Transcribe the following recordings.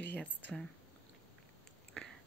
приветствую.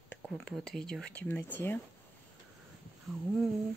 Такое будет видео в темноте. Ау.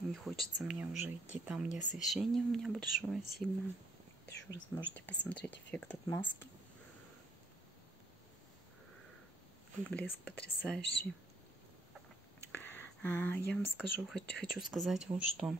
Не хочется мне уже идти там, где освещение у меня большое, сильное. Еще раз можете посмотреть эффект от маски. Блеск потрясающий. А, я вам скажу, хочу сказать вот что.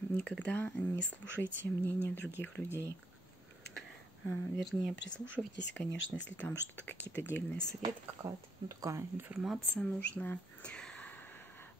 Никогда не слушайте мнение других людей. А, вернее, прислушивайтесь, конечно, если там что-то, какие-то отдельные советы, какая-то ну, такая информация нужная.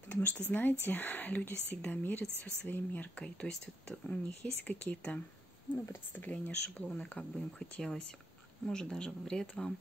Потому что, знаете, люди всегда мерят все своей меркой. То есть вот у них есть какие-то ну, представления, шаблоны, как бы им хотелось. Может, даже вред вам.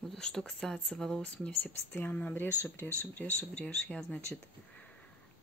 Вот что касается волос, мне все постоянно обрежь, обрежь, обрежь, обрежь. Я, значит,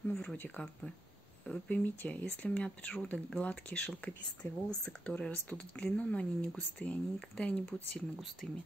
ну, вроде как бы вы поймите, если у меня от природы гладкие шелковистые волосы, которые растут в длину, но они не густые, они никогда не будут сильно густыми.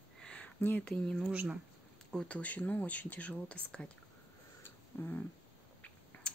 Мне это и не нужно. Такую толщину очень тяжело таскать.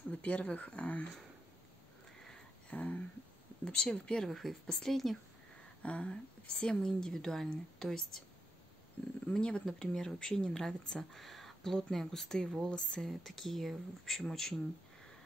Во-первых, э, э, вообще, во-первых, и в последних, э, все мы индивидуальны. То есть мне вот, например, вообще не нравятся плотные густые волосы, такие, в общем, очень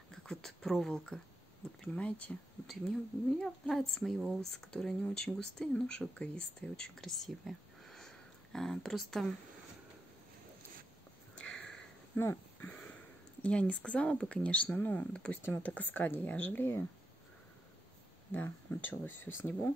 как вот проволока. Вот понимаете? Вот мне, мне нравятся мои волосы, которые не очень густые, но шелковистые, очень красивые. А, просто, ну, я не сказала бы, конечно, ну, допустим, вот о каскаде я жалею. Да, началось все с него.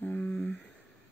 Ну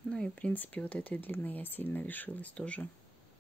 и, в принципе, вот этой длины я сильно решилась тоже.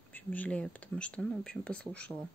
В общем, жалею, потому что, ну, в общем, послушала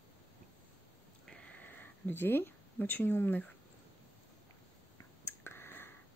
людей очень умных.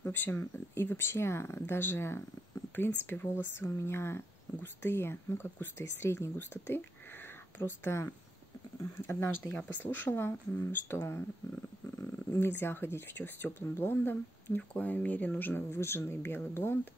В общем, и вообще даже, в принципе, волосы у меня густые, ну как густые, средней густоты. Просто однажды я послушала, что нельзя ходить с теплым блондом, ни в коей мере, нужен выжженный белый блонд.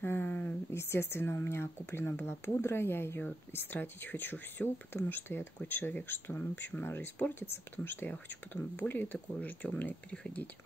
Э, естественно, у меня куплена была пудра, я ее истратить хочу всю, потому что я такой человек, что, ну, в общем, она же испортится, потому что я хочу потом более такой уже темный переходить.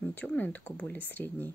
Не темный, но такой более средний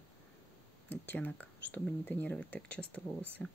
оттенок, чтобы не тонировать так часто волосы.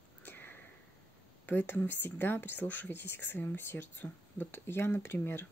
Поэтому всегда прислушивайтесь к своему сердцу. Вот я, например,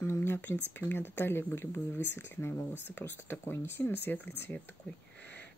ну, у меня, в принципе, у меня до талии были бы высветленные волосы, просто такой, не сильно светлый цвет такой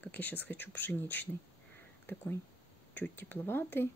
как я сейчас хочу, пшеничный. Такой чуть тепловатый.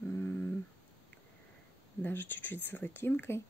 Даже чуть-чуть золотинкой.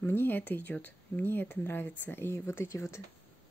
Мне это идет, мне это нравится. И вот эти вот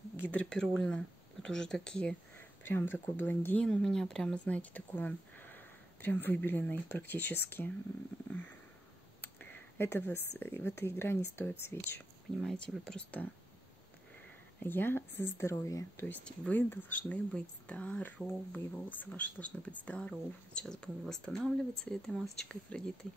гидропирольно, вот уже такие, прям такой блондин у меня, прямо, знаете, такой он, прям выбеленный практически. Это в, в этой игра не стоит свеч. Понимаете, вы просто я за здоровье. То есть вы должны быть здоровы, волосы ваши должны быть здоровы. Сейчас будем восстанавливаться этой масочкой Афродитой.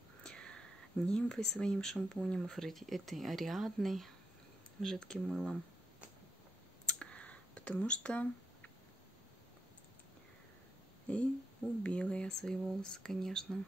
Нимфой своим шампунем, Афроди... этой Ариадной жидким мылом. Потому что и убила я свои волосы, конечно.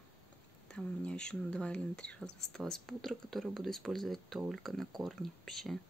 Там у меня еще на два или на три раза осталась пудра, которую буду использовать только на корне вообще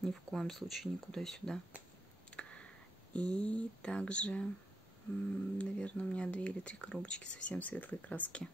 ни в коем случае никуда сюда. И также, наверное, у меня две или три коробочки совсем светлой краски.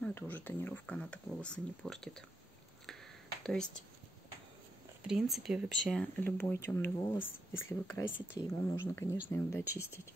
Ну, это уже тонировка, она так волосы не портит. То есть, в принципе, вообще любой темный волос, если вы красите, его нужно, конечно, иногда чистить.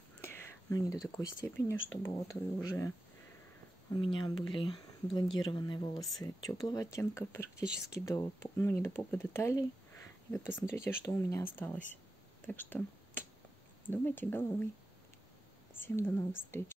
Но не до такой степени, чтобы вот уже у меня были блондированные волосы теплого оттенка практически до, ну не до попы, до талии. Вот посмотрите, что у меня осталось. Так что думайте головой. Всем до новых встреч.